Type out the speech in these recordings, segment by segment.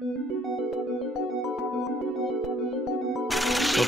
No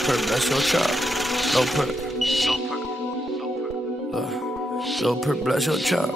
perk, that's your chop. No perk. Uh, no perk, bless your chop.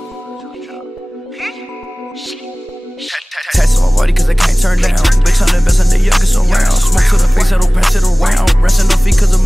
Tats on my body cause I can't turn down. Bitch, I'm the best and the youngest around. Smoke to the face, I don't pass it around. Resting no feet cause the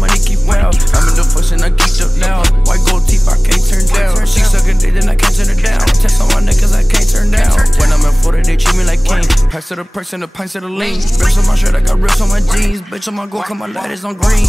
Packs to the perks and the pints to the lean. Rips on my shirt, I got rips on my jeans. Bitch, on my gold, cause my light is on green.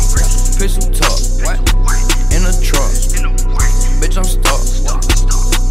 Pistol talk, in the truck. Bitch, I'm stuck.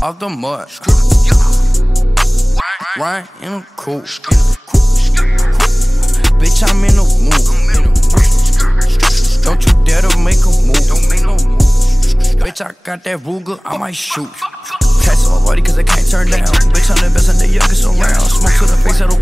Off the mud. Ryan in a coupe. Bitch, I'm in a mood. Don't you dare to make a move. Don't make no move. Bitch, I got that Ruger, I might shoot. Tats on my body cause I can't turn down. Bitch, I'm the best and the youngest around. Smoke to the face, I don't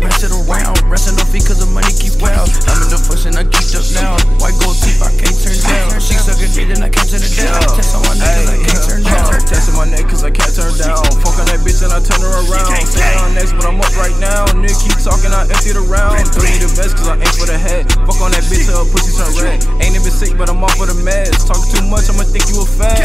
pass it no feet cause the money keep wild. I'm in the function, I geeked up now. White gold teeth, I can't turn down. She sucking dick, then I can't turn it down. On my neck cause I can't turn down. Testing my neck cause I can't turn down. Fuck on that bitch and I turn her around. Say on next, but I'm up right now. Nigga keep talking, I empty the round. Three the best cause I aim for the head. Fuck on that bitch till her pussy turn red. Ain't even sick, but I'm off for the meds. Talking too much, I'ma think you a fag.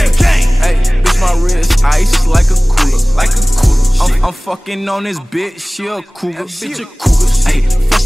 Hey, bitch, my wrist ice like a cooler, like a cooler. I'm, I'm fucking on this bitch, she a cougar, bitch a cougar.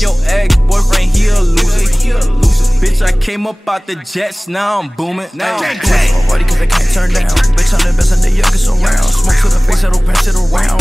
Your ex boyfriend, he a loser, he a loser. Bitch, I came up out the jets, now I'm booming. Now I'm Tats on my body cause I can't turn down. Bitch, I'm the best and the youngest around. Smoke to the face, I don't pass it around.